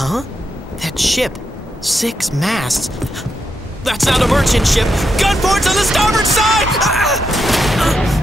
Huh? That ship. Six masts. That's not a merchant ship! Gunport's on the starboard side! Ah!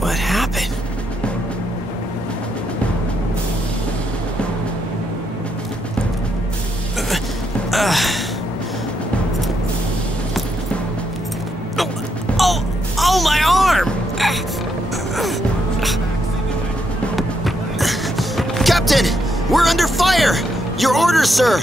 What happened? Oh, oh, my arm! Captain, we're under fire! Your orders, sir!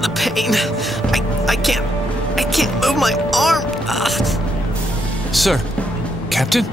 The pain. I, I can't, I can't move my arm. Ah, Sir, Captain?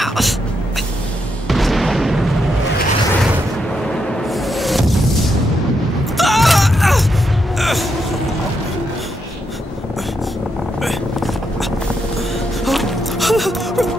ah.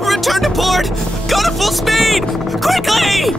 Return to port! Go to full speed! Quickly!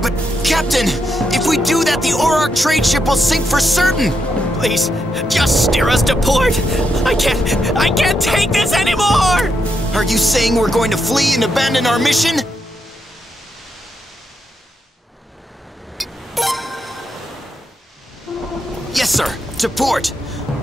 But, Captain, if we do that, the Orark trade ship will sink for certain! Please, just steer us to port. I can't, I can't take this anymore! Are you saying we're going to flee and abandon our mission? Yes, sir, to port.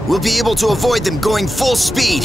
We'll be able to avoid them going full speed.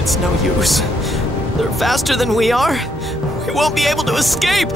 It's no use. They're faster than we are. We won't be able to escape.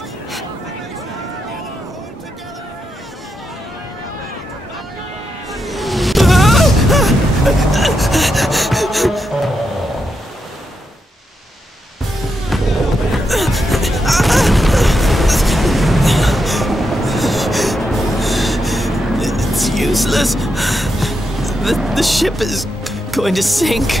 It's useless. The, the ship is going to sink.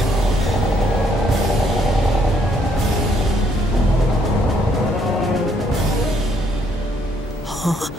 Oh.